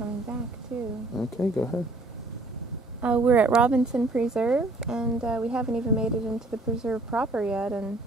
coming back too. Okay, go ahead. Uh, we're at Robinson Preserve, and uh, we haven't even made it into the preserve proper yet, and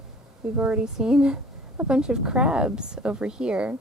we've already seen a bunch of crabs over here.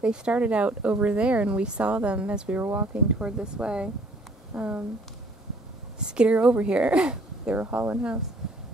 They started out over there, and we saw them as we were walking toward this way. Um, skitter over here. they were hauling house.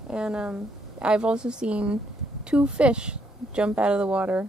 And um, I've also seen two fish jump out of the water.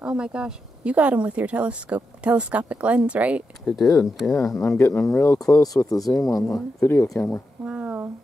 Oh my gosh. You got them with your telescope, telescopic lens, right? I did, yeah. And I'm getting them real close with the zoom on the mm-hmm. video camera. Wow.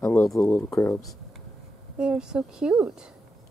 I love the little crabs. They are so cute.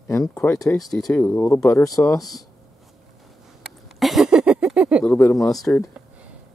And quite tasty, too. A little butter sauce, a little bit of mustard.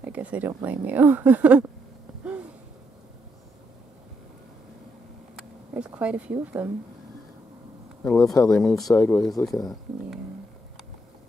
I guess I don't blame you. There's quite a few of them. I love how they move sideways. Look at that.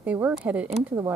They were headed into the water.